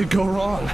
Could go wrong?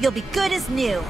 You'll be good as new.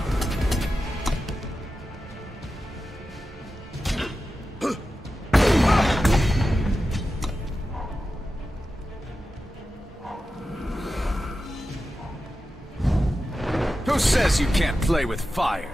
You can't play with fire?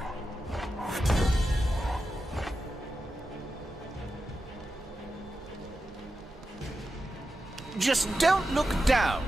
Just don't look down.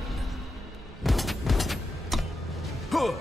Huh.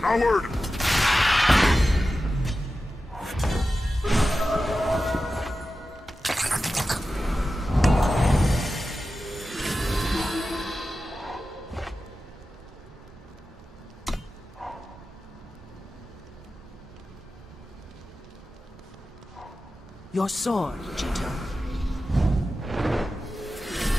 Coward! Your sword, Jito.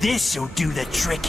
This'll do the trick.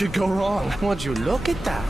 Could go wrong? Would you look at that?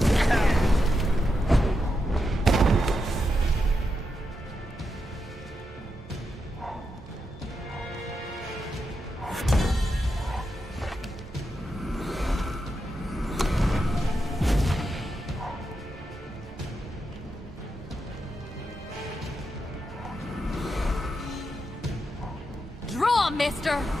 Mister!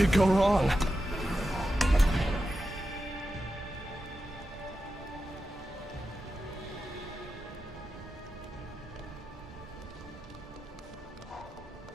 Could go wrong?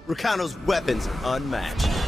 Rakano's weapons are unmatched.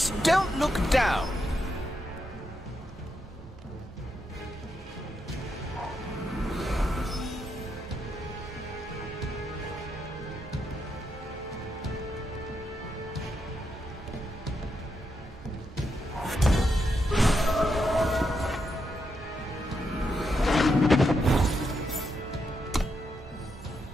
Just don't look down.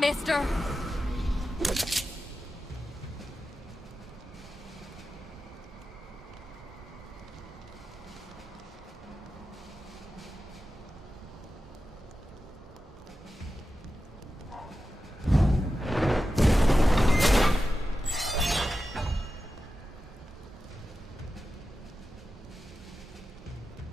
Mister!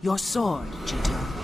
Your sword, Jito.